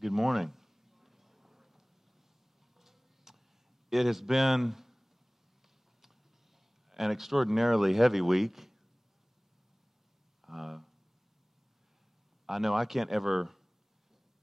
Good morning. It has been an extraordinarily heavy week. Uh, I know I can't ever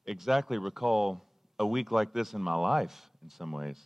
exactly recall a week like this in my life in some ways.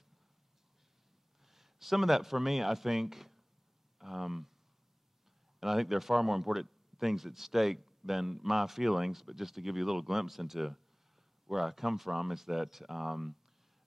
Some of that for me, I think, um, and I think there are far more important things at stake than my feelings, but just to give you a little glimpse into where I come from, is that um,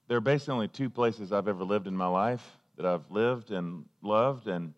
there are basically only two places I've ever lived in my life that I've lived and loved, and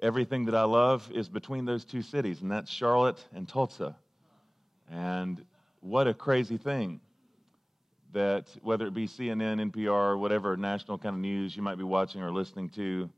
everything that I love is between those two cities, and that's Charlotte and Tulsa. And what a crazy thing that whether it be CNN, NPR, whatever national kind of news you might be watching or listening to,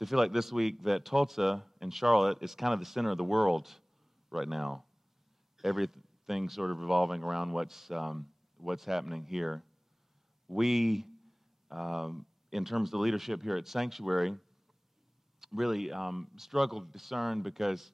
to feel like this week that Tulsa and Charlotte is kind of the center of the world right now. Everything sort of revolving around what's, um, what's happening here. We, um, in terms of the leadership here at Sanctuary, really um, struggled to discern because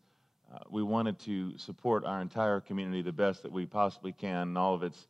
uh, we wanted to support our entire community the best that we possibly can and all of its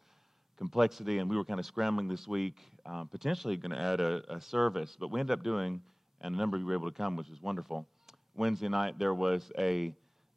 complexity. And we were kind of scrambling this week, uh, potentially going to add a, a, service, but we ended up doing, and a number of you were able to come, which was wonderful. Wednesday night, there was a,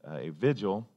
a vigil uh,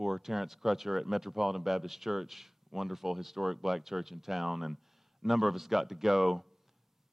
for Terrence Crutcher at Metropolitan Baptist Church, wonderful historic black church in town, and a number of us got to go.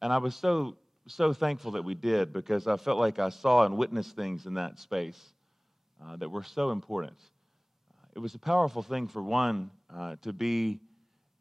And I was so so thankful that we did because I felt like I saw and witnessed things in that space uh, that were so important. Uh, it was a powerful thing for one uh, to be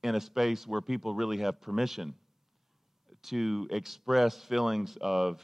in a space where people really have permission to express feelings of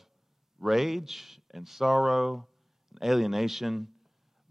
rage and sorrow and alienation,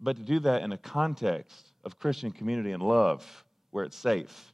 but to do that in a context of Christian community and love where it's safe.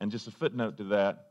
And just a footnote to that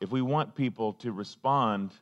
if we want people to respond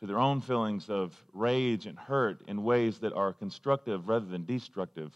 to their own feelings of rage and hurt in ways that are constructive rather than destructive,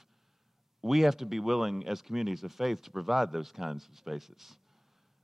we have to be willing as communities of faith to provide those kinds of spaces.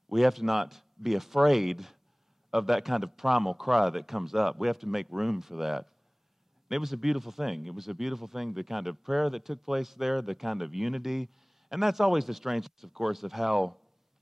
We have to not be afraid of that kind of primal cry that comes up. We have to make room for that. It was a beautiful thing. It was a beautiful thing, the kind of prayer that took place there, the kind of unity. And that's always the strangeness, of course, of how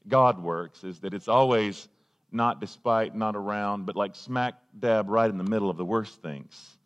God works, is that it's always not despite, not around, but like smack dab right in the middle of the worst things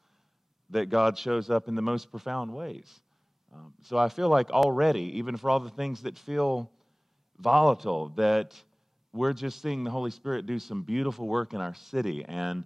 that God shows up in the most profound ways. Um, so I feel like already, even for all the things that feel volatile, that we're just seeing the Holy Spirit do some beautiful work in our city. And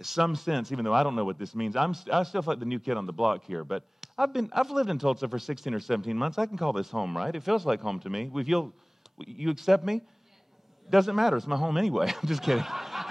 some sense, even though I don't know what this means, I'm, I still feel like the new kid on the block here. But I've, been, I've lived in Tulsa for 16 or 17 months. I can call this home, right? It feels like home to me. We feel, you accept me? Doesn't matter. It's my home anyway. I'm just kidding.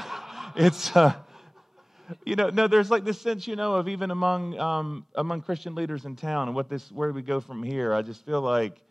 it's, uh, you know, no, there's like this sense, you know, of even among, um, among Christian leaders in town and what this, where we go from here. I just feel like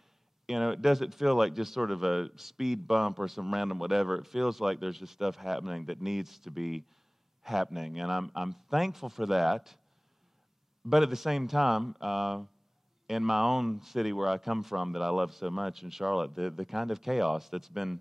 you know, it doesn't feel like just sort of a speed bump or some random whatever. It feels like there's just stuff happening that needs to be happening. And I'm, I'm thankful for that. But at the same time, uh, in my own city where I come from that I love so much in Charlotte, the, the kind of chaos that's been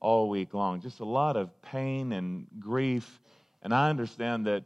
all week long, just a lot of pain and grief. And I understand that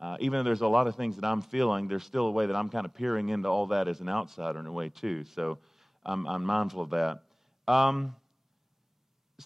uh, even though there's a lot of things that I'm feeling, there's still a way that I'm kind of peering into all that as an outsider in a way, too. So I'm, I'm mindful of that. Um,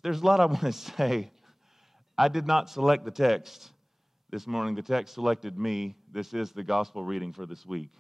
there's a lot I want to say. I did not select the text this morning. The text selected me. This is the gospel reading for this week.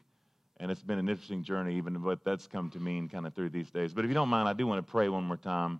And it's been an interesting journey, even what that's come to mean kind of through these days. But if you don't mind, I do want to pray one more time.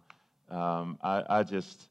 Um, I, I, just,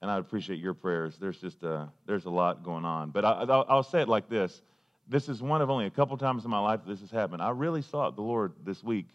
and I appreciate your prayers. There's just a, there's a lot going on. But I, will I'll say it like this. This is one of only a couple times in my life that this has happened. I really sought the Lord this week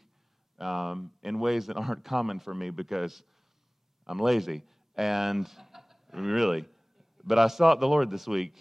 um, in ways that aren't common for me because I'm lazy. And really, but I sought the Lord this week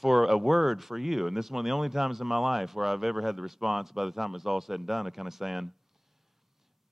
for a word for you. And this is one of the only times in my life where I've ever had the response by the time it was all said and done of kind of saying,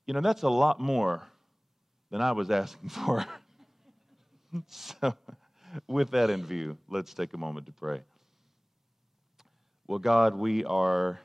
you know, that's a lot more than I was asking for. so, with that in view, let's take a moment to pray. Well, God, we are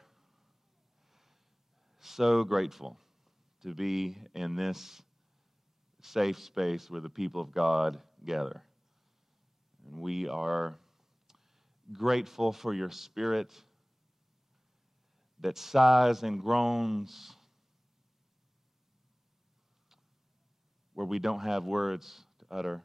so grateful to be in this safe space where the people of God gather. And we are grateful for your spirit that sighs and groans where we don't have words to utter.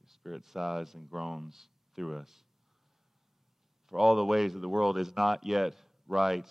Your Spirit sighs and groans through us. For all the ways that the world is not yet right,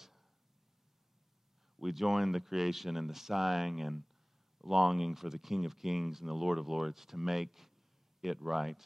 we join the creation in the sighing and longing for the King of Kings and the Lord of Lords to make it right.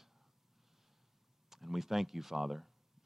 And we thank you, Father,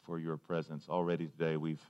for your presence. Already today, we've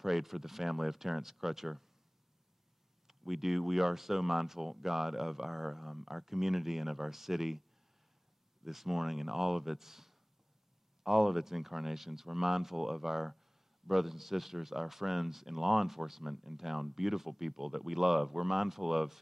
prayed for the family of Terrence Crutcher. We do. We are so mindful, God, of our, um, our community and of our city this morning and all of its all of its incarnations. We're mindful of our brothers and sisters, our friends in law enforcement in town, beautiful people that we love. We're mindful of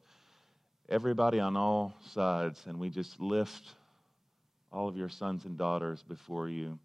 everybody on all sides, and we just lift all of your sons and daughters before you.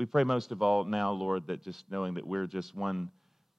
We pray most of all now, Lord, that just knowing that we're just one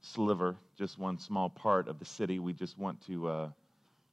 sliver, just one small part of the city, we just want to uh,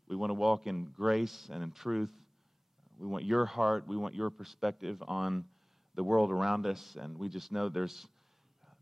we want to walk in grace and in truth. We want your heart. We want your perspective on the world around us, and we just know there's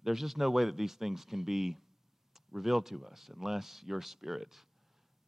there's just no way that these things can be revealed to us unless your Spirit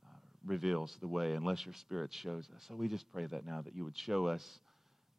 uh, reveals the way, unless your Spirit shows us. So we just pray that now that you would show us,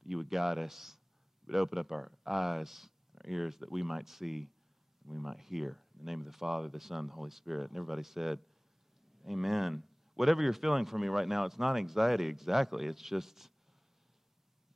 that you would guide us, would open up our eyes, our ears, that we might see, and we might hear. In the name of the Father, the Son, the Holy Spirit. And everybody said, Amen. Whatever you're feeling for me right now, it's not anxiety exactly. It's just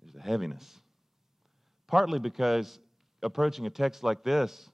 there's a heaviness. Partly because approaching a text like this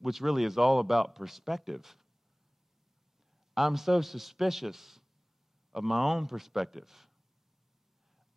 which really is all about perspective. I'm so suspicious of my own perspective.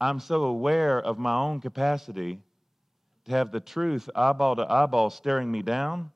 I'm so aware of my own capacity to have the truth eyeball to eyeball staring me down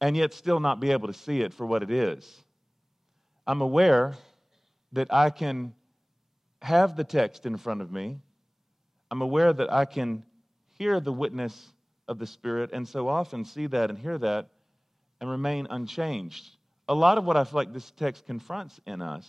and yet still not be able to see it for what it is. I'm aware that I can have the text in front of me. I'm aware that I can hear the witness of the Spirit, and so often see that and hear that and remain unchanged. A lot of what I feel like this text confronts in us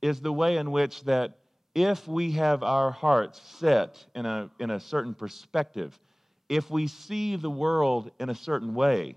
is the way in which that if we have our hearts set in a, in a certain perspective, if we see the world in a certain way,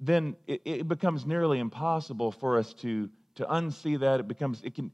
then it, it becomes nearly impossible for us to, to unsee that. It becomes, it can,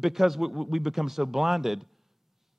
because we, we become so blinded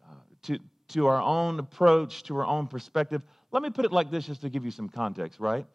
uh, to, to our own approach, to our own perspective. Let me put it like this just to give you some context, right?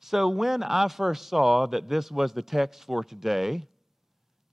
So, when I first saw that this was the text for today,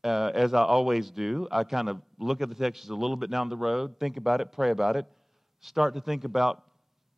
uh, as I always do, I kind of look at the text just a little bit down the road, think about it, pray about it, start to think about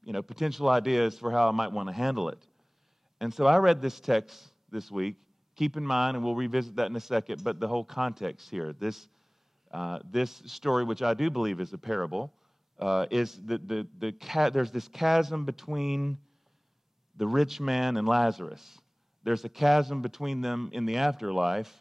you know, potential ideas for how I might want to handle it. And so I read this text this week. Keep in mind, and we'll revisit that in a second, but the whole context here, this uh, this story, which I do believe is a parable, uh, is the, the, the ca- there's this chasm between the rich man and Lazarus. There's a chasm between them in the afterlife,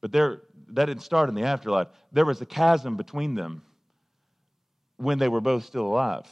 but there, that didn't start in the afterlife. There was a chasm between them when they were both still alive.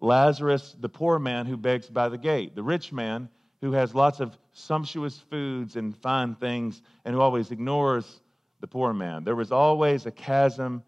Lazarus, the poor man who begs by the gate, the rich man who has lots of sumptuous foods and fine things and who always ignores the poor man. There was always a chasm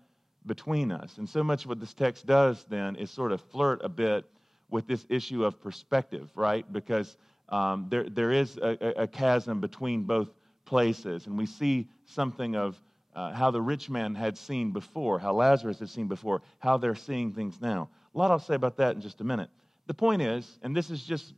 between us. And so much what this text does then is sort of flirt a bit with this issue of perspective, right? Because um, there, there is a, a, chasm between both places. And we see something of uh, how the rich man had seen before, how Lazarus had seen before, how they're seeing things now. A lot I'll say about that in just a minute. The point is, and this is just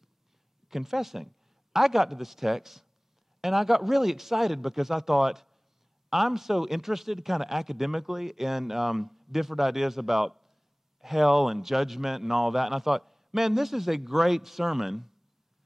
confessing, I got to this text and I got really excited because I thought, I'm so interested, kind of academically, in um, different ideas about hell and judgment and all that. And I thought, man, this is a great sermon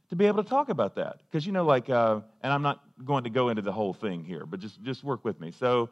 to be able to talk about that. Because, you know, like, uh, and I'm not going to go into the whole thing here, but just, just work with me. So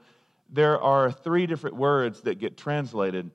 there are three different words that get translated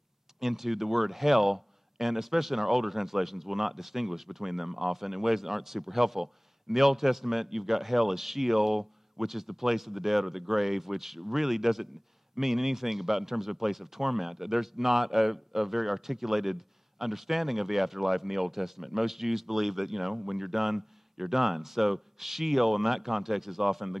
into the word hell, and especially in our older translations, will not distinguish between them often in ways that aren't super helpful. In the Old Testament, you've got hell as Sheol, which is the place of the dead or the grave, which really doesn't mean anything about in terms of a place of torment. There's not a, a very articulated understanding of the afterlife in the Old Testament. Most Jews believe that, you know, when you're done, you're done. So Sheol in that context is often the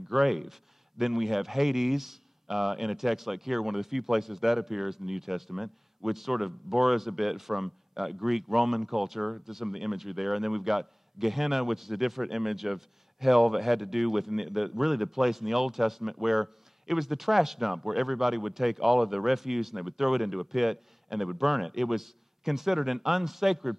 grave. Then we have Hades uh, in a text like here, one of the few places that appears in the New Testament, which sort of borrows a bit from uh, Greek Roman culture to some of the imagery there. And then we've got Gehenna, which is a different image of hell that had to do with the, the, really the place in the Old Testament where it was the trash dump where everybody would take all of the refuse and they would throw it into a pit and they would burn it. It was considered an unsacred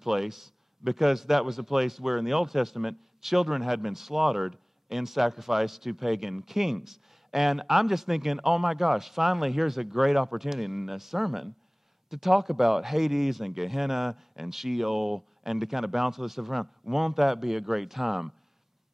place because that was a place where in the Old Testament children had been slaughtered and sacrificed to pagan kings. And I'm just thinking, oh my gosh, finally, here's a great opportunity in a sermon to talk about Hades and Gehenna and Sheol and to kind of bounce all this stuff around. Won't that be a great time?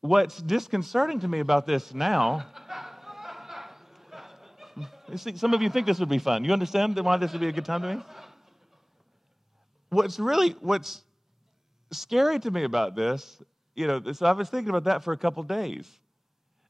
What's disconcerting to me about this now, some of you think this would be fun. You understand why this would be a good time to me? What's really, what's scary to me about this, you know, so I was thinking about that for a couple days.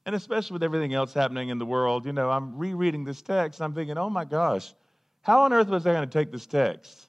And especially with everything else happening in the world, you know, I'm rereading this text. I'm thinking, oh my gosh, how on earth was I going to take this text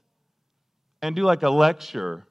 and do like a lecture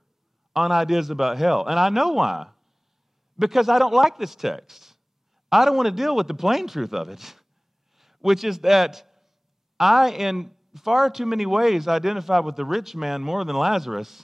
on ideas about hell? And I know why. Because I don't like this text. I don't want to deal with the plain truth of it, which is that I, in far too many ways, identify with the rich man more than Lazarus.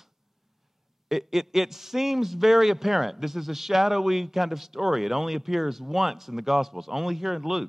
It, it, it, seems very apparent. This is a shadowy kind of story. It only appears once in the Gospels, only here in Luke.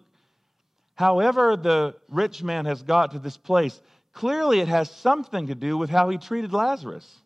However, the rich man has got to this place, clearly it has something to do with how he treated Lazarus.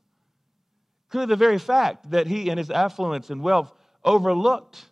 Clearly, the very fact that he, in his affluence and wealth, overlooked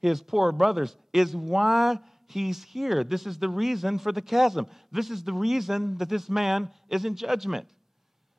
his poor brothers is why he's here. This is the reason for the chasm. This is the reason that this man is in judgment.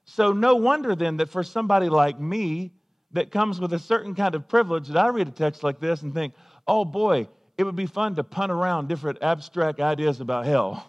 So, no wonder then that for somebody like me that comes with a certain kind of privilege, that I read a text like this and think, oh boy, it would be fun to punt around different abstract ideas about hell.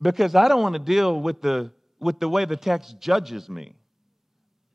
Because I don't want to deal with the, with the way the text judges me.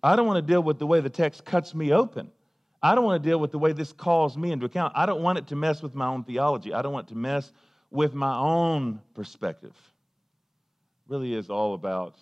I don't want to deal with the way the text cuts me open. I don't want to deal with the way this calls me into account. I don't want it to mess with my own theology. I don't want it to mess with my own perspective. It really is all about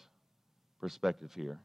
perspective here.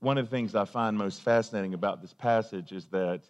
One of the things I find most fascinating about this passage is that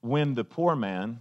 when the poor man,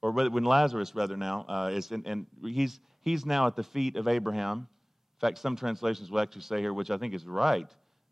or when Lazarus rather now, uh, is in, and he's, he's now at the feet of Abraham. In fact, some translations will actually say here, which I think is right,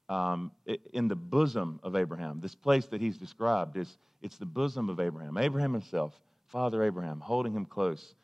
um, in the bosom of Abraham. This place that he's described is it's the bosom of Abraham. Abraham himself, Father Abraham, holding him close.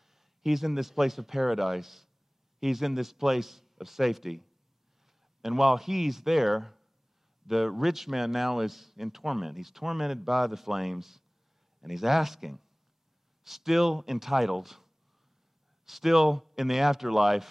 He's in this place of paradise. He's in this place of safety. And while he's there, the rich man now is in torment. He's tormented by the flames, and he's asking, still entitled, still in the afterlife,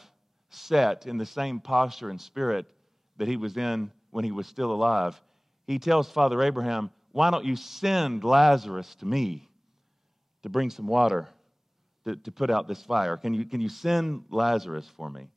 set in the same posture and spirit that he was in when he was still alive. He tells Father Abraham, Why don't you send Lazarus to me to bring some water to, to put out this fire? Can you, can you send Lazarus for me?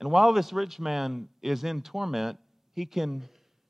And while this rich man is in torment, he can,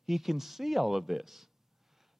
he can see all of this.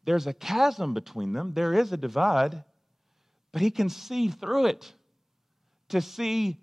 There's a chasm between them, there is a divide, but he can see through it to see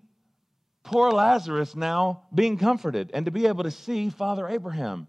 poor Lazarus now being comforted and to be able to see Father Abraham.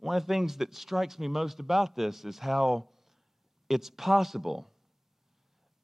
One of the things that strikes me most about this is how it's possible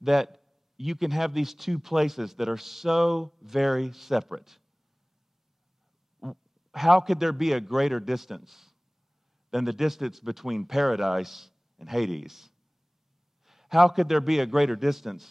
that you can have these two places that are so very separate. How could there be a greater distance than the distance between paradise and Hades? How could there be a greater distance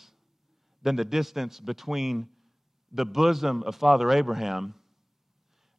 than the distance between the bosom of Father Abraham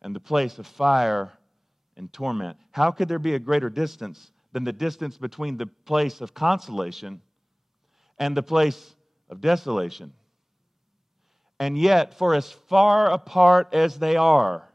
and the place of fire and torment. How could there be a greater distance than the distance between the place of consolation and the place of desolation? And yet, for as far apart as they are,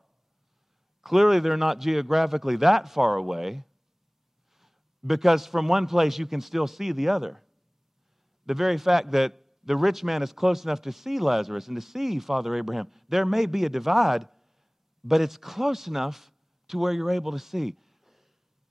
clearly they're not geographically that far away because from one place you can still see the other. The very fact that the rich man is close enough to see Lazarus and to see Father Abraham. There may be a divide, but it's close enough to where you're able to see.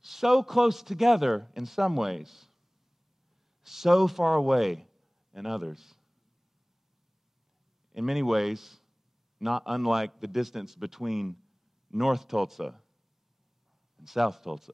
So close together in some ways, so far away in others. In many ways, not unlike the distance between North Tulsa and South Tulsa.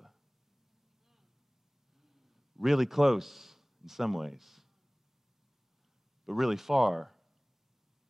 Really close in some ways but really far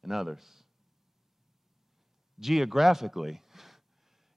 in others. Geographically,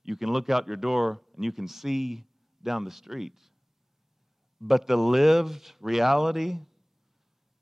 you can look out your door and you can see down the street. But the lived reality,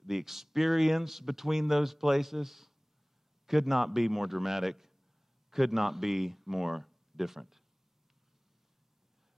the experience between those places could not be more dramatic, could not be more different.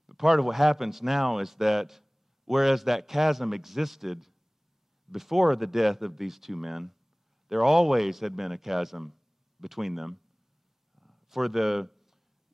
But part of what happens now is that whereas that chasm existed before the death of these two men, there always had been a chasm between them. For the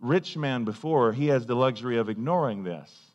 rich man before, he has the luxury of ignoring this.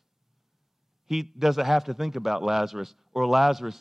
He doesn't have to think about Lazarus or Lazarus'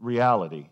reality.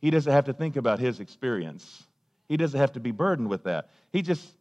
He doesn't have to think about his experience. He doesn't have to be burdened with that. He just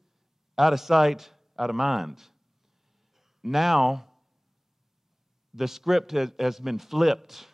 out of sight, out of mind. Now, the script has, been flipped,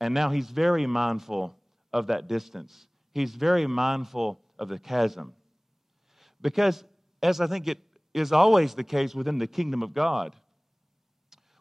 and now he's very mindful of that distance. He's very mindful of the chasm. Because, as I think it is always the case within the kingdom of God,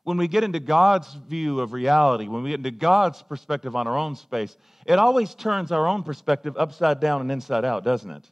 when we get into God's view of reality, when we get into God's perspective on our own space, it always turns our own perspective upside down and inside out, doesn't it?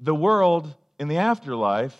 The world in the afterlife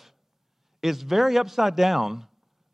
is very upside down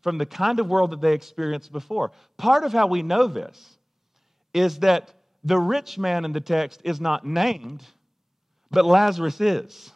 from the kind of world that they experienced before. Part of how we know this is that the rich man in the text is not named, but Lazarus is.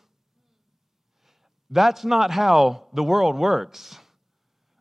That's not how the world works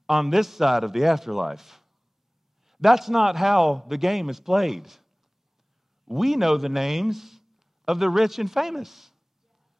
on this side of the afterlife. That's not how the game is played. We know the names of the rich and famous,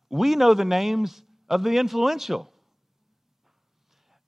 we know the names of the influential.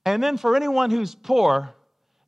And then for anyone who's poor,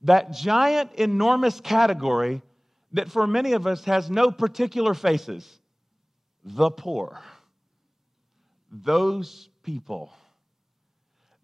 that giant, enormous category that for many of us has no particular faces the poor. Those people.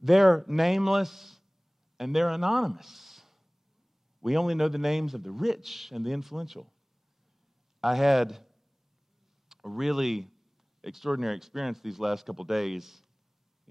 They're nameless and they're anonymous. We only know the names of the rich and the influential. I had a really extraordinary experience these last couple days,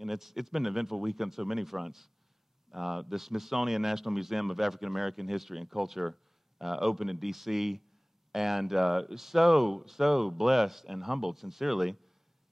and it's, it's been an eventful week on so many fronts. Uh, the Smithsonian National Museum of African American History and Culture uh, opened in D.C., and uh, so, so blessed and humbled, sincerely,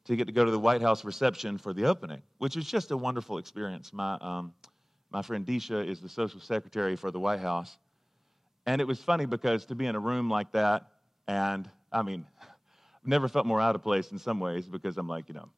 to get to go to the White House reception for the opening, which was just a wonderful experience. My, um, my friend Deesha is the social secretary for the White House. And it was funny because to be in a room like that, and I mean, I've never felt more out of place in some ways because I'm like, you know,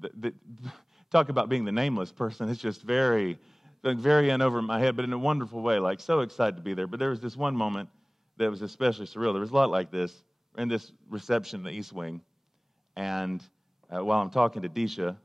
the, the, talk about being the nameless person. It's just very, very in over my head, but in a wonderful way, like so excited to be there. But there was this one moment that was especially surreal. There was a lot like this. In this reception in the East Wing, and uh, while I'm talking to Deesha,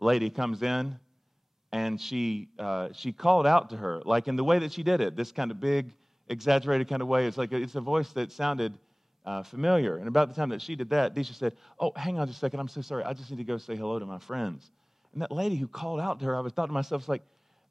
lady comes in, and she uh, she called out to her, like in the way that she did it, this kind of big, exaggerated kind of way. It's like it's a voice that sounded uh, familiar. And about the time that she did that, Deesha said, "Oh, hang on just a second. I'm so sorry. I just need to go say hello to my friends." And that lady who called out to her, I was thought to myself, like,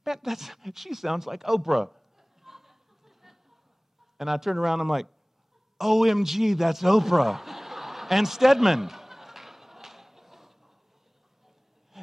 man, that's she sounds like Oprah. And I turned around, I'm like, OMG, that's Oprah and Stedman.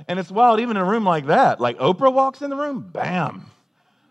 And it's wild, even in a room like that. Like Oprah walks in the room, bam.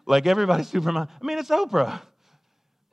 Like everybody's Superman. I mean, it's Oprah.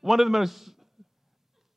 One of the most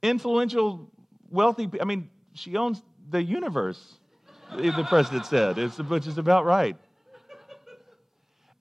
influential, wealthy, I mean, she owns the universe, the president said, which is about right.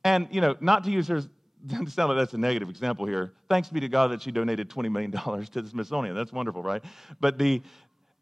And, you know, not to use her sound like that's a negative example here. Thanks be to God that she donated $20 million to the Smithsonian. That's wonderful, right? But the,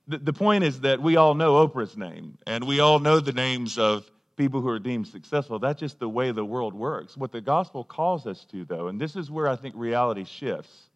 the, the point is that we all know Oprah's name, and we all know the names of people who are deemed successful. That's just the way the world works. What the gospel calls us to, though, and this is where I think reality shifts.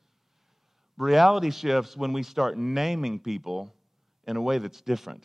Reality shifts when we start naming people in a way that's different.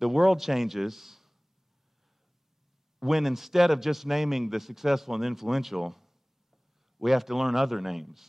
The world changes when instead of just naming the successful and influential, we have to learn other names.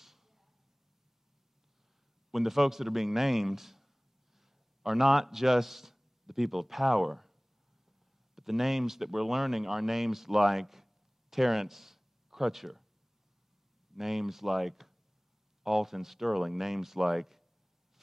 When the folks that are being named are not just the people of power, but the names that we're learning are names like Terrence Crutcher, names like Alton Sterling, names like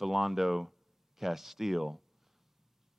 Philando Castile.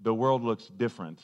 The world looks different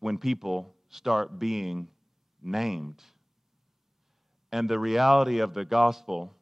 when people start being named. And the reality of the gospel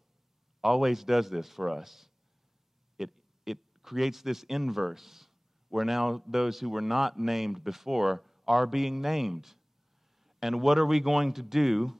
always does this for us. It, it creates this inverse where now those who were not named before are being named. And what are we going to do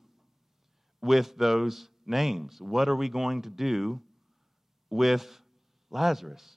with those names? What are we going to do with Lazarus.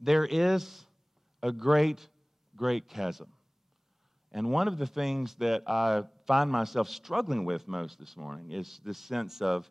There is a great, great chasm. And one of the things that I find myself struggling with most this morning is this sense of,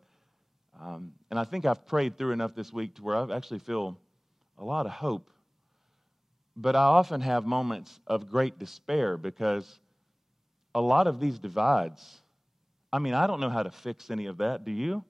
um, and I think I've prayed through enough this week to where I actually feel a lot of hope. But I often have moments of great despair because a lot of these divides, I mean, I don't know how to fix any of that. Do you?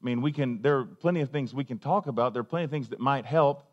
I mean, we can, there are plenty of things we can talk about. There are plenty of things that might help.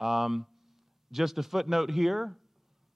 Um, just a footnote here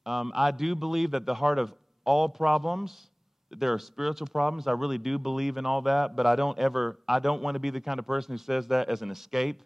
um, I do believe that the heart of all problems, that there are spiritual problems. I really do believe in all that, but I don't ever, I don't want to be the kind of person who says that as an escape.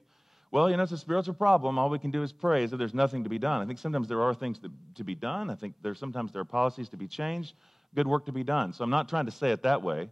Well, you know, it's a spiritual problem. All we can do is pray as if there's nothing to be done. I think sometimes there are things to, to be done. I think there's sometimes there are policies to be changed, good work to be done. So I'm not trying to say it that way.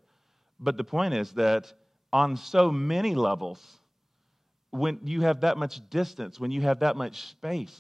But the point is that on so many levels, when you have that much distance, when you have that much space,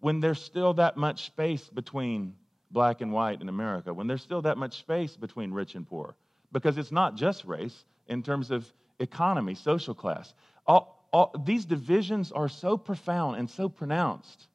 when there's still that much space between black and white in America, when there's still that much space between rich and poor, because it's not just race in terms of economy, social class. All, all, these divisions are so profound and so pronounced,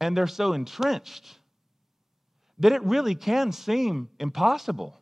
and they're so entrenched that it really can seem impossible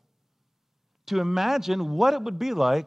to imagine what it would be like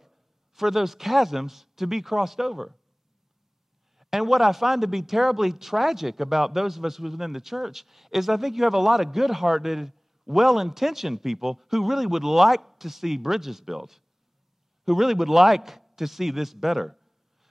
for those chasms to be crossed over. And what I find to be terribly tragic about those of us within the church is I think you have a lot of good hearted, well intentioned people who really would like to see bridges built, who really would like to see this better,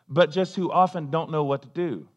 but just who often don't know what to do.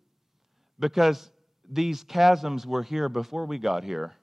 Because these chasms were here before we got here.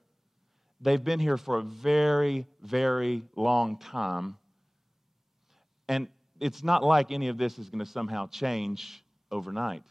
They've been here for a very, very long time. And it's not like any of this is going to somehow change overnight.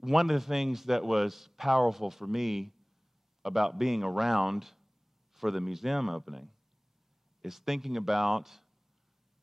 One of the things that was powerful for me about being around for the museum opening is thinking about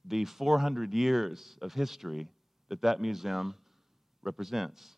the 400 years of history that that museum represents.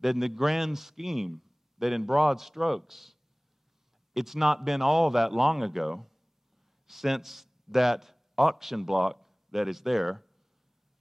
That in the grand scheme, that in broad strokes, it's not been all that long ago since that auction block that is there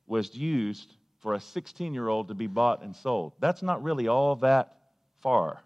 was used for a 16 year old to be bought and sold. That's not really all that far.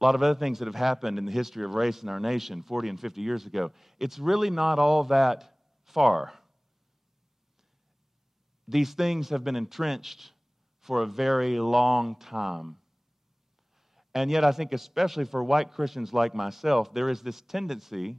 A lot of other things that have happened in the history of race in our nation 40 and 50 years ago, it's really not all that far. These things have been entrenched for a very long time. And yet, I think, especially for white Christians like myself, there is this tendency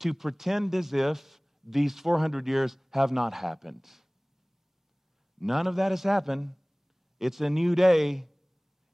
to pretend as if these 400 years have not happened. None of that has happened. It's a new day,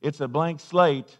it's a blank slate.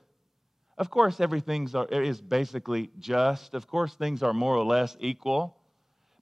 Of course, everything is basically just. Of course, things are more or less equal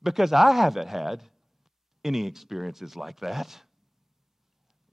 because I haven't had any experiences like that.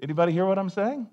Anybody hear what I'm saying?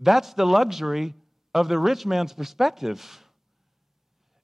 That's the luxury of the rich man's perspective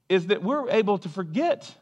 is that we're able to forget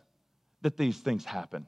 that these things happen.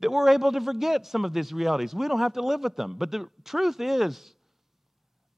That we're able to forget some of these realities. We don't have to live with them. But the truth is,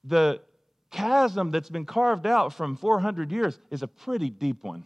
the chasm that's been carved out from 400 years is a pretty deep one.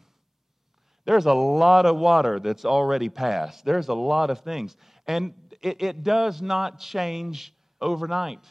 There's a lot of water that's already passed, there's a lot of things. And it, it does not change overnight.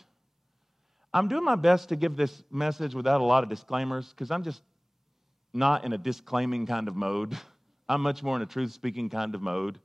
I'm doing my best to give this message without a lot of disclaimers because I'm just not in a disclaiming kind of mode. I'm much more in a truth speaking kind of mode.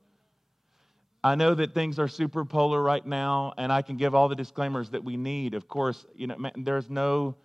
I know that things are super polar right now, and I can give all the disclaimers that we need. Of course, you know, there's no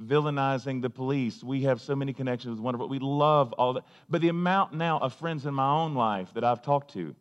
villainizing the police. We have so many connections with wonderful. We love all that. But the amount now of friends in my own life that I've talked to,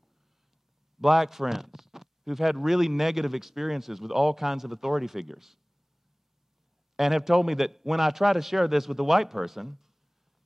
black friends, who've had really negative experiences with all kinds of authority figures, and have told me that when I try to share this with a white person,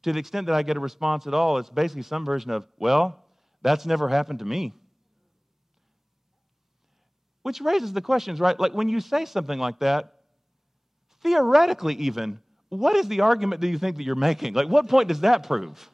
to the extent that I get a response at all, it's basically some version of, well, that's never happened to me. Which raises the questions, right? Like when you say something like that, theoretically, even, what is the argument that you think that you're making? Like, what point does that prove?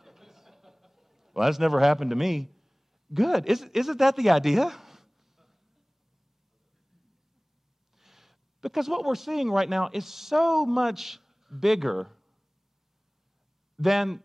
Well, that's never happened to me. Good. Is, isn't that the idea? Because what we're seeing right now is so much bigger than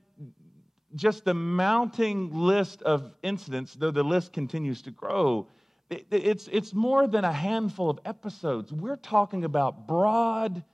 just the mounting list of incidents, though the list continues to grow. It's, it's more than a handful of episodes. We're talking about broad,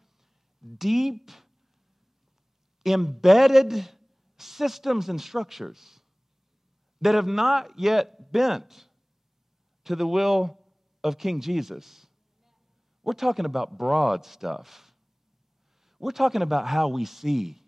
deep, embedded systems and structures that have not yet bent to the will of King Jesus. We're talking about broad stuff. We're talking about how we see.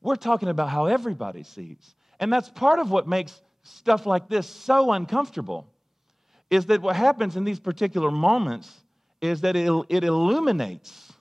We're talking about how everybody sees. And that's part of what makes stuff like this so uncomfortable is that what happens in these particular moments is that it, it illuminates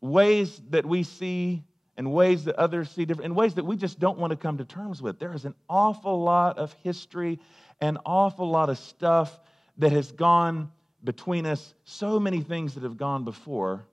ways that we see and ways that others see different, in ways that we just don't want to come to terms with. There is an awful lot of history, an awful lot of stuff that has gone between us, so many things that have gone before,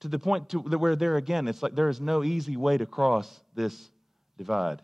to the point to where there again, it's like there is no easy way to cross this divide.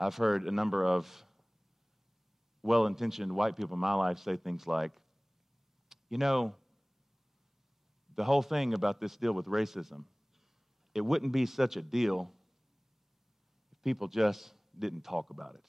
I've heard a number of well intentioned white people in my life say things like, you know, the whole thing about this deal with racism, it wouldn't be such a deal if people just didn't talk about it.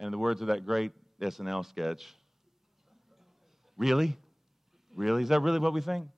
And in the words of that great SNL sketch, really? Really? Is that really what we think?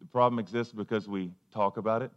The problem exists because we talk about it?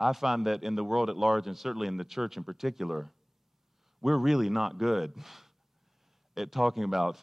I find that in the world at large, and certainly in the church in particular, we're really not good at talking about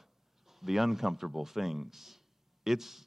the uncomfortable things. It's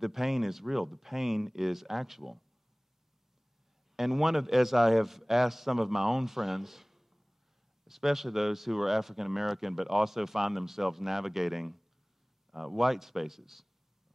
the pain is real, the pain is actual. And one of, as I have asked some of my own friends, especially those who are African American but also find themselves navigating uh, white spaces,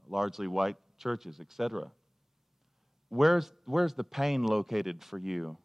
largely white churches, etc where's, where's the pain located for you?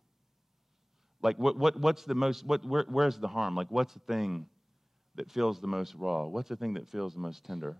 Like, what, what, what's the most, what, where, where's the harm? Like, what's the thing that feels the most raw? What's the thing that feels the most tender?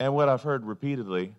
And what I've heard repeatedly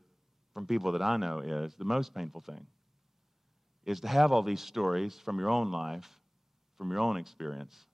from people that I know is the most painful thing is to have all these stories from your own life, from your own experience,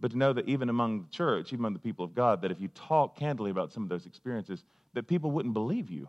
but to know that even among the church, even among the people of God, that if you talk candidly about some of those experiences, that people wouldn't believe you.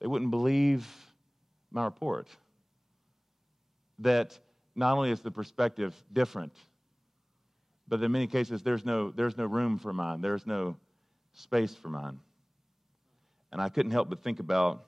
They wouldn't believe my report. That not only is the perspective different, but in many cases there's no, there's no room for mine, there's no space for mine. And I couldn't help but think about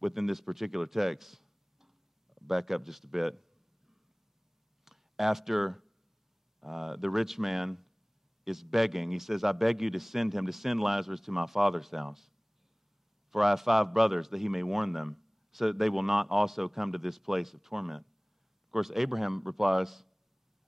within this particular text, back up just a bit. After uh, the rich man is begging, he says, I beg you to send him, to send Lazarus to my father's house. For I have five brothers, that he may warn them, so that they will not also come to this place of torment. Of course, Abraham replies,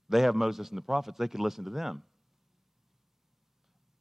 They have Moses and the prophets, they could listen to them.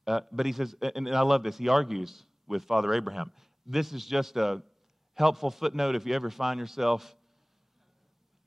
Uh, but he says, and I love this, he argues with Father Abraham. This is just a helpful footnote if you ever find yourself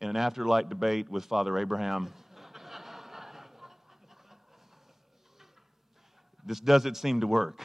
in an afterlife debate with Father Abraham. this doesn't seem to work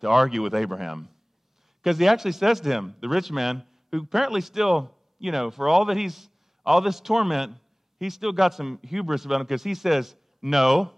to argue with Abraham. Because he actually says to him, the rich man, who apparently still, you know, for all that he's, all this torment, he's still got some hubris about him because he says, no,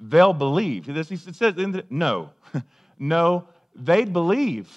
they'll believe. He says, no, no, they'd believe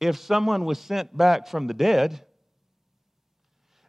if someone was sent back from the dead.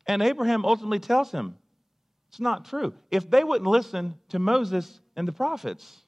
And Abraham ultimately tells him, it's not true. If they wouldn't listen to Moses and the prophets,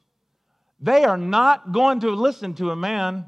they are not going to listen to a man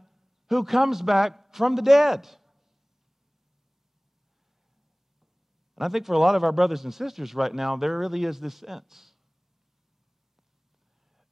who comes back from the dead. And I think for a lot of our brothers and sisters right now, there really is this sense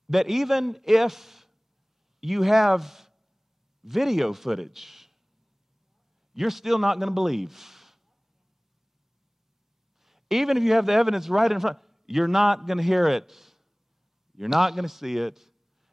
that even if you have video footage, you're still not going to believe. Even if you have the evidence right in front, you're not going to hear it. You're not going to see it.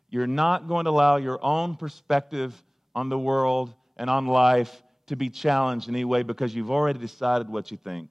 You're not going to allow your own perspective on the world and on life to be challenged in any way because you've already decided what you think.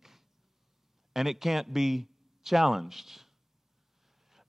And it can't be challenged.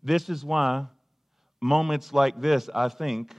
This is why moments like this, I think,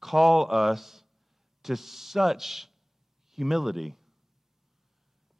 call us to such humility,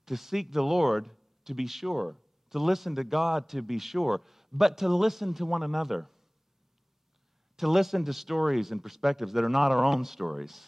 to seek the Lord to be sure, to listen to God to be sure, but to listen to one another to listen to stories and perspectives that are not our own stories,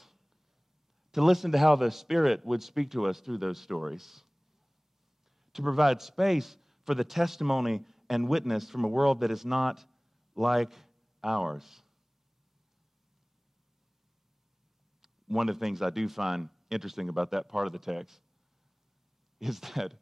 to listen to how the Spirit would speak to us through those stories, to provide space for the testimony and witness from a world that is not like ours. One of the things I do find interesting about that part of the text is that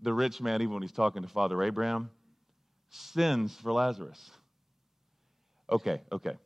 the rich man, even when he's talking to Father Abraham, sins for Lazarus. Okay, okay.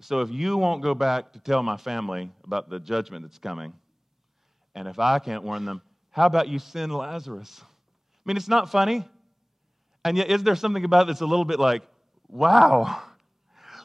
So if you won't go back to tell my family about the judgment that's coming, and if I can't warn them, how about you send Lazarus? I mean, it's not funny. And yet, is there something about it that's a little bit like, wow?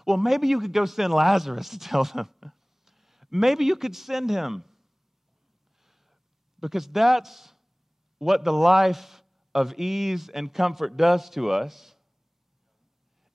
Well, maybe you could go send Lazarus to tell them. Maybe you could send him. Because that's what the life of ease and comfort does to us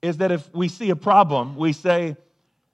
is that if we see a problem, we say,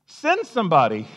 send somebody.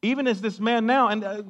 Even as this man now, and uh,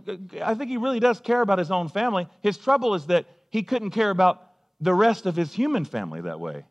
I think he really does care about his own family, his trouble is that he couldn't care about the rest of his human family that way.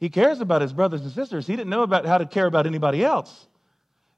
He cares about his brothers and sisters. He didn't know about how to care about anybody else.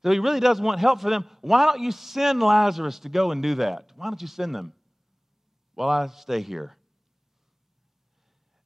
So he really does want help for them. Why don't you send Lazarus to go and do that? Why don't you send them while I stay here?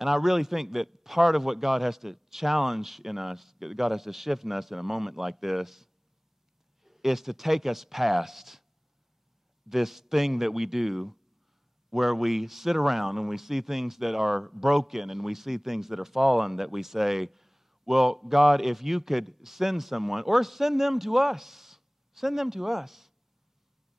And I really think that part of what God has to challenge in us, God has to shift in us in a moment like this, is to take us past this thing that we do where we sit around and we see things that are broken and we see things that are fallen that we say, well, God, if you could send someone or send them to us, send them to us.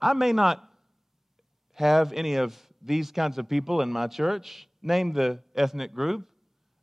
I may not have any of these kinds of people in my church. Name the ethnic group,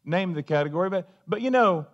name the category. But, but you know,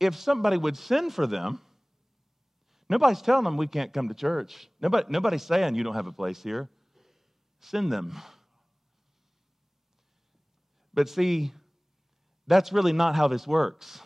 if somebody would send for them, nobody's telling them we can't come to church. Nobody, nobody's saying you don't have a place here. Send them. But see, that's really not how this works.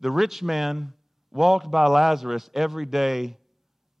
The rich man walked by Lazarus every day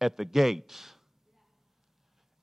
at the gate.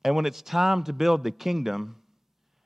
And when it's time to build the kingdom,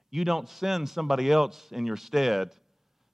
you don't send somebody else in your stead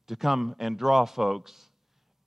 to come and draw folks.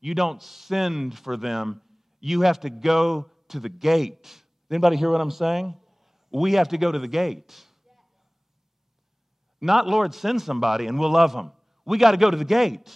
You don't send for them. You have to go to the gate. Anybody hear what I'm saying? We have to go to the gate. Not, Lord, send somebody and we'll love them. We got to go to the gate.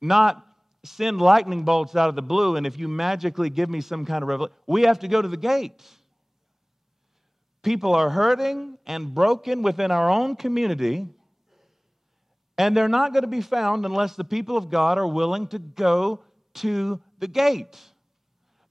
Not send lightning bolts out of the blue and if you magically give me some kind of revelation, we have to go to the gate. People are hurting and broken within our own community, and they're not going to be found unless the people of God are willing to go to the gate.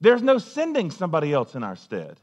There's no sending somebody else in our stead.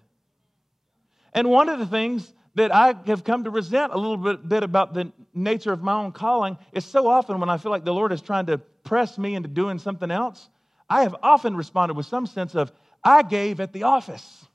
And one of the things that I have come to resent a little bit, bit about the nature of my own calling is so often when I feel like the Lord is trying to press me into doing something else, I have often responded with some sense of, I gave at the office.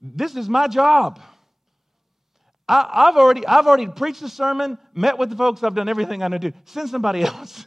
This is my job. I, have already, I've already preached the sermon, met with the folks, I've done everything I know to do. Send somebody else.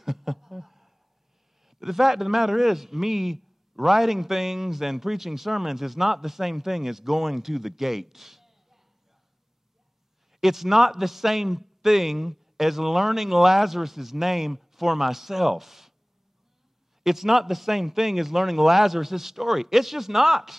the fact of the matter is, me writing things and preaching sermons is not the same thing as going to the gate. It's not the same thing as learning Lazarus' name for myself. It's not the same thing as learning Lazarus' story. It's just not.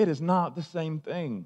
It is not the same thing.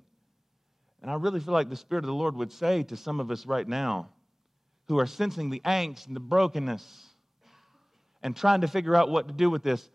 And I really feel like the Spirit of the Lord would say to some of us right now who are sensing the angst and the brokenness and trying to figure out what to do with this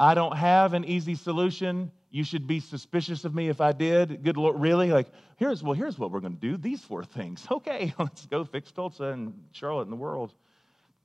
I don't have an easy solution. You should be suspicious of me if I did. Good Lord, really? Like, here's well, here's what we're going to do. These four things. Okay, let's go fix Tulsa and Charlotte and the world.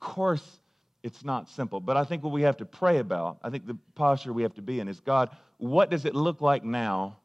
Of course, it's not simple. But I think what we have to pray about, I think the posture we have to be in is God, what does it look like now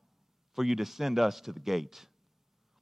for you to send us to the gate?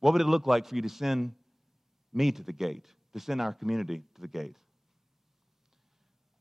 What would it look like for you to send me to the gate, to send our community to the gate?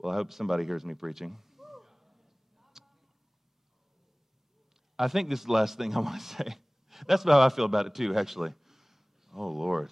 Well, I hope somebody hears me preaching. I think this is the last thing I want to say. That's how I feel about it too, actually. Oh, Lord.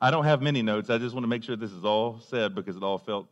I don't have many notes. I just want to make sure this is all said because it all felt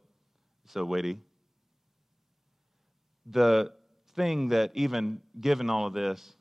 so weighty. The thing that, even given all of this,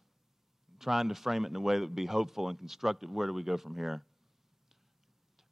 trying to frame it in a way that would be hopeful and constructive, where do we go from here?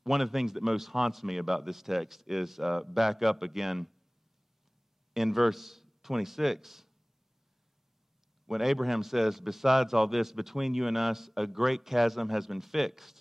One of the things that most haunts me about this text is uh, back up again in verse 26, when Abraham says, Besides all this, between you and us, a great chasm has been fixed,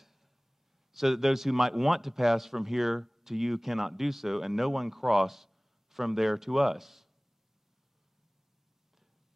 so that those who might want to pass from here to you cannot do so, and no one cross from there to us.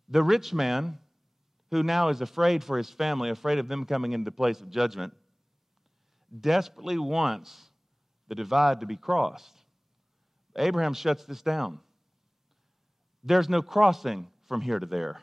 The rich man, who now is afraid for his family, afraid of them coming into the place of judgment, desperately wants the divide to be crossed. Abraham shuts this down. There's no crossing from here to there.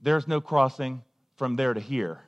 There's no crossing from there to here.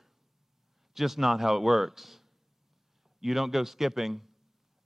Just not how it works. You don't go skipping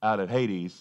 out of Hades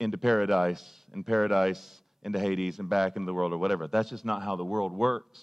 into paradise, and paradise into Hades, and back into the world or whatever. That's just not how the world works.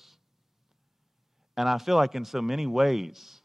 And I feel like in so many ways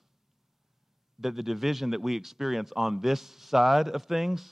that the division that we experience on this side of things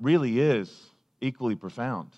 really is equally profound.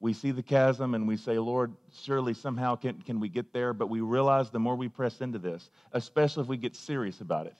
We see the chasm and we say, Lord, surely somehow can, can we get there? But we realize the more we press into this, especially if we get serious about it,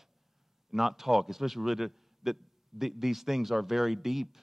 not talk, especially really that th- these things are very deep.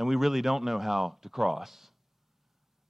And we really don't know how to cross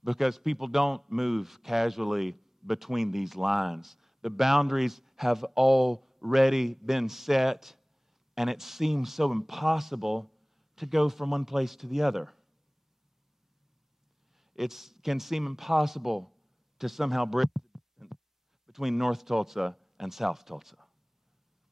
because people don't move casually between these lines. The boundaries have already been set, and it seems so impossible to go from one place to the other. It can seem impossible to somehow bridge the distance between North Tulsa and South Tulsa.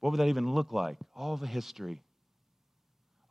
What would that even look like? All the history,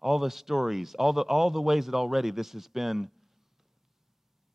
all the stories, all the, all the ways that already this has been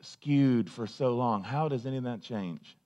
skewed for so long. How does any of that change?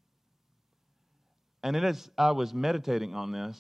And as I was meditating on this,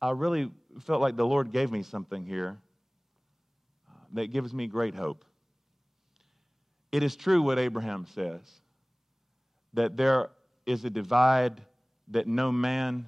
I really felt like the Lord gave me something here uh, that gives me great hope. It is true what Abraham says that there is a divide that no man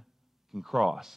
can cross.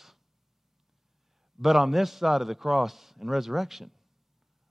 But on this side of the cross and resurrection,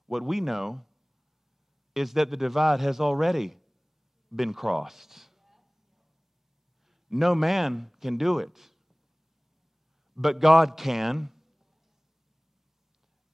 what we know is that the divide has already been crossed. No man can do it, but God can.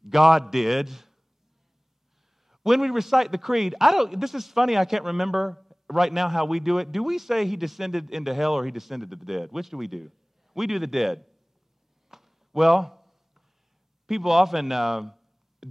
God did. When we recite the creed, I don't, this is funny, I can't remember right now how we do it. Do we say he descended into hell or he descended to the dead? Which do we do? We do the dead. Well, people often uh,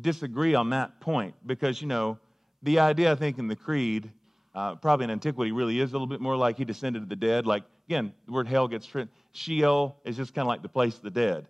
disagree on that point because, you know, the idea, I think, in the creed, uh, probably in antiquity, really is a little bit more like he descended to the dead. Like, again, the word hell gets written. Sheol is just kind of like the place of the dead.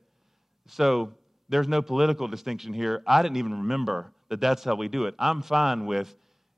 So there's no political distinction here. I didn't even remember that that's how we do it. I'm fine with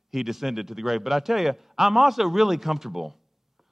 he descended to the grave. But I tell you, I'm also really comfortable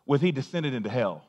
with he descended into hell.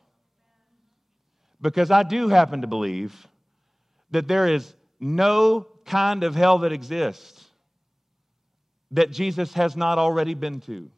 Because I do happen to believe that there is no kind of hell that exists that Jesus has not already been to.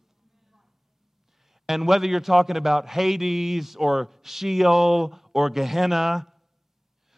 And whether you're talking about Hades or Sheol or Gehenna,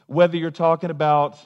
whether you're talking about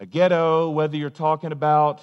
a ghetto, whether you're talking about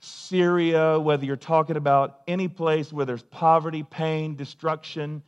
Syria, whether you're talking about any place where there's poverty, pain, destruction,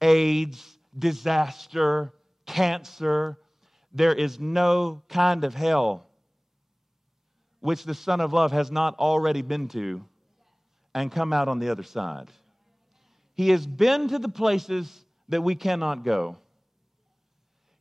AIDS, disaster, cancer, there is no kind of hell which the Son of Love has not already been to and come out on the other side. He has been to the places that we cannot go.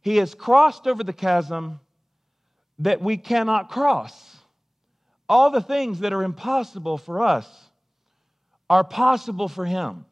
He has crossed over the chasm that we cannot cross. All the things that are impossible for us are possible for him.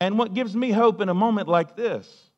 And what gives me hope in a moment like this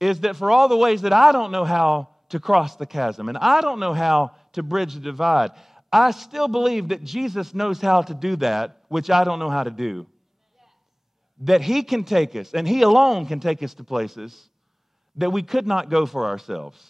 is that for all the ways that I don't know how to cross the chasm and I don't know how to bridge the divide, I still believe that Jesus knows how to do that, which I don't know how to do. That He can take us, and He alone can take us to places that we could not go for ourselves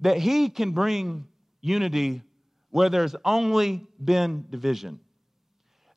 that He can bring unity where there's only been division.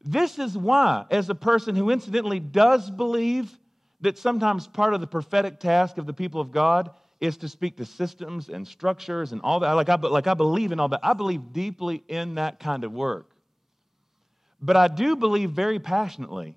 This is why, as a person who incidentally does believe that sometimes part of the prophetic task of the people of God is to speak to systems and structures and all that. Like I, like I believe in all that. I believe deeply in that kind of work. But I do believe very passionately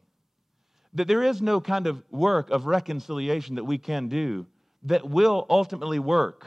that there is no kind of work of reconciliation that we can do that will ultimately work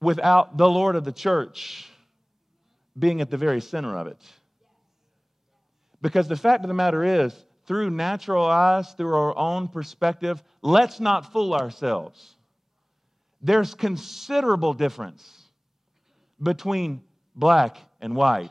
without the Lord of the church being at the very center of it. Because the fact of the matter is, through natural eyes, through our own perspective, let's not fool ourselves. There's considerable difference between black and white.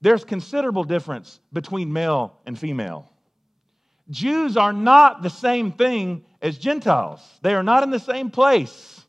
There's considerable difference between male and female. Jews are not the same thing as Gentiles. They are not in the same place.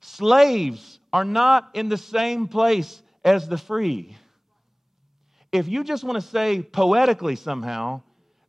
Slaves are not in the same place as the free. If you just want to say poetically somehow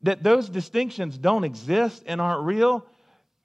that those distinctions don't exist and aren't real,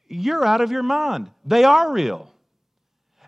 you're out of your mind. They are real.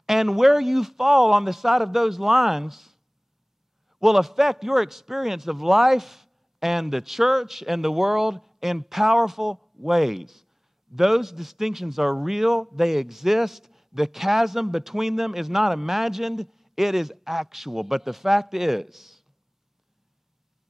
And where you fall on the side of those lines will affect your experience of life and the church and the world in powerful ways. Those distinctions are real, they exist. The chasm between them is not imagined, it is actual. But the fact is,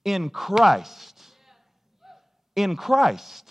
in Christ, in Christ,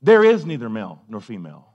there is neither male nor female.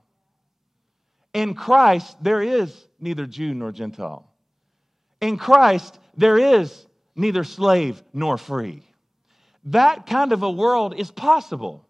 In Christ, there is neither Jew nor Gentile. In Christ, there is neither slave nor free. That kind of a world is possible.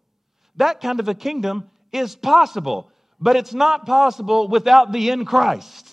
That kind of a kingdom is possible, but it's not possible without the in Christ.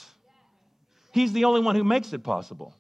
He's the only one who makes it possible.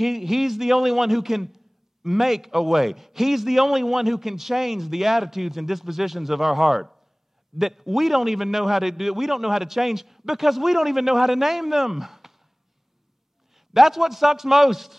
He, he's the only one who can make a way. He's the only one who can change the attitudes and dispositions of our heart that we don't even know how to do. We don't know how to change because we don't even know how to name them. That's what sucks most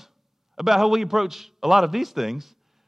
about how we approach a lot of these things.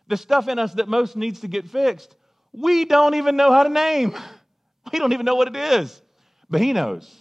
The stuff in us that most needs to get fixed, we don't even know how to name. We don't even know what it is. But He knows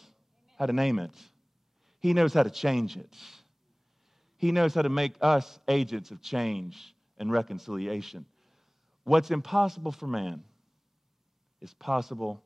how to name it, He knows how to change it. He knows how to make us agents of change and reconciliation. What's impossible for man is possible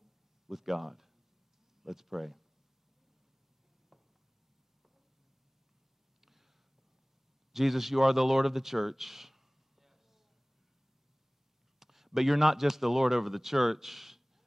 with God. Let's pray. Jesus, you are the Lord of the church. But you're not just the Lord over the church,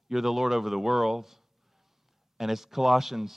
you're the Lord over the world. And as Colossians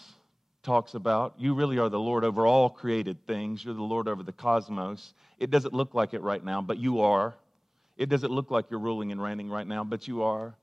talks about, you really are the Lord over all created things. You're the Lord over the cosmos. It doesn't look like it right now, but you are. It doesn't look like you're ruling and reigning right now, but you are.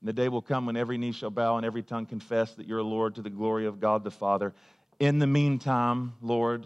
And the day will come when every knee shall bow and every tongue confess that you're Lord to the glory of God the Father. In the meantime, Lord,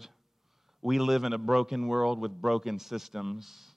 we live in a broken world with broken systems.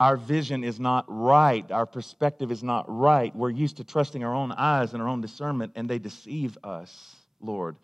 Our vision is not right. Our perspective is not right. We're used to trusting our own eyes and our own discernment, and they deceive us, Lord.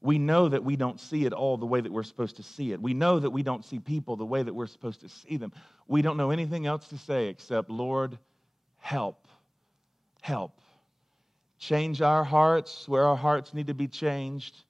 We know that we don't see it all the way that we're supposed to see it. We know that we don't see people the way that we're supposed to see them. We don't know anything else to say except, Lord, help. Help. Change our hearts where our hearts need to be changed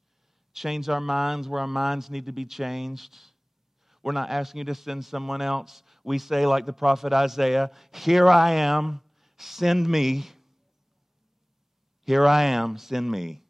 change our minds where our minds need to be changed. We're not asking you to send someone else. We say, like the prophet Isaiah, Here I am, send me. Here I am, send me.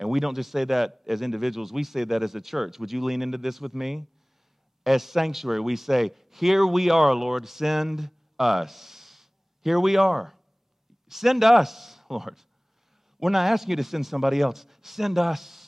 And we don't just say that as individuals, we say that as a church. Would you lean into this with me? As sanctuary, we say, Here we are, Lord, send us. Here we are. Send us, Lord. We're not asking you to send somebody else, send us.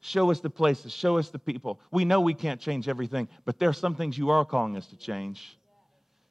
Show us the places, show us the people. We know we can't change everything, but there are some things you are calling us to change.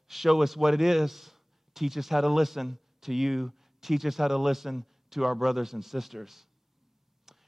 Show us what it is. Teach us how to listen to you. Teach us how to listen to our brothers and sisters.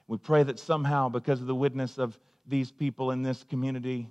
We pray that somehow, because of the witness of these people in this community,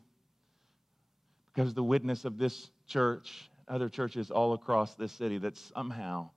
because of the witness of this church, other churches all across this city, that somehow,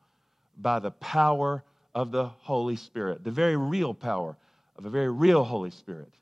by the power of the Holy Spirit, the very real power of a very real Holy Spirit,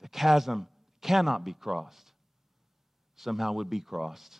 the chasm cannot be crossed, somehow would be crossed.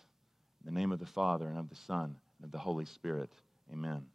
In the name of the Father, and of the Son, and of the Holy Spirit. Amen.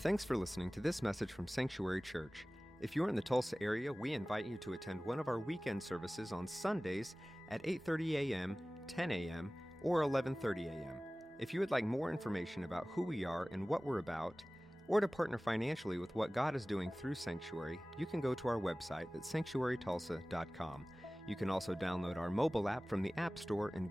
Thanks for listening to this message from Sanctuary Church. If you're in the Tulsa area, we invite you to attend one of our weekend services on Sundays at 8:30 a.m., 10 a.m., or 11:30 a.m. If you would like more information about who we are and what we're about, or to partner financially with what God is doing through Sanctuary, you can go to our website at sanctuarytulsa.com. You can also download our mobile app from the App Store and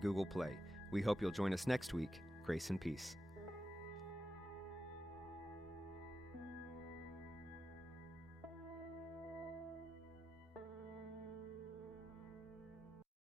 Google Play. We hope you'll join us next week. Grace and peace.